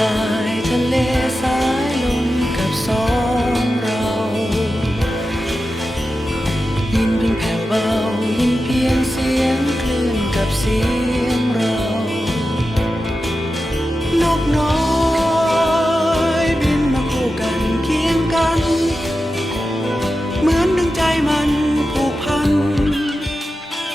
ทรายทะเลสายลมกับสองเรายินเป็นแผ่วเบายินเพียงเสียงคลื่นกับเสียง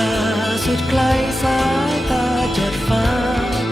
สุดตาสุดไกลสายตาจัดฟ้า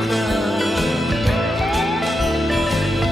ครา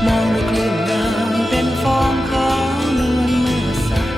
มองดูคลื่นน้ำเป็นฟองขาวนวลเมื่อสัด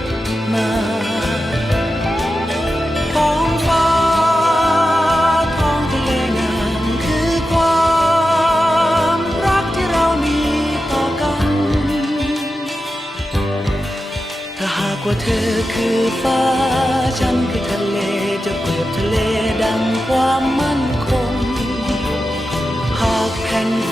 มาท้องฟ้าท้องทะเลงามคือความรักที่เรามีต่อกัน ถ้าหากว่าเธอคือฟ้าฉันคือทะเล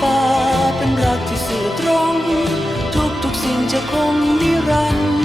ฟ้าเป็นรักที่สื่อตรง ทุกทุกสิ่งจะคงนิรันดร์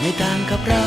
ไม่ต่างกับเรา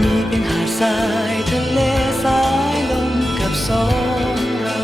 มีเพียงหาดทรายทะเลสายลมกับสองเรา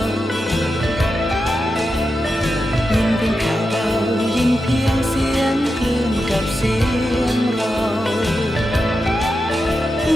ยินเพียงแผ่วเบายินเพียงเสียงคลื่นกับเสียงเรา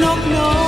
นกน้อ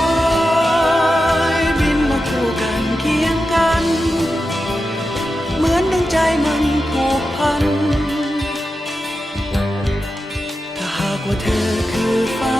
ยบินมาคู่กันเคียงกัน เหมือนดังใจมันผูกพัน ถ้าหากว่าเธอคือฟ้า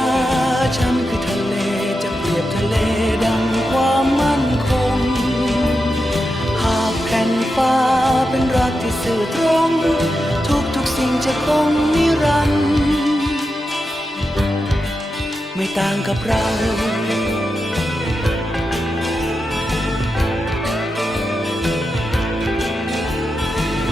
ฉันคือทะเลจะเปรียบทะเลดังความมั่นคง หากแผ่นฟ้าเป็นรักที่สื่อตรง ทุกทุกๆสิ่งจะคงนิรันดร์ ไม่ต่างกับเรา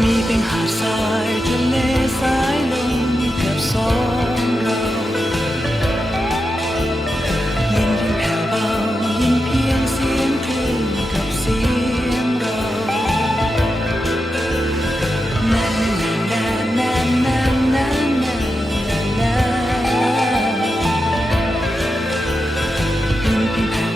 มีเป็นหาดทรายทะเลสายลมกับสองเรายิ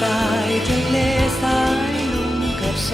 สายทะเลสายลมกับโซ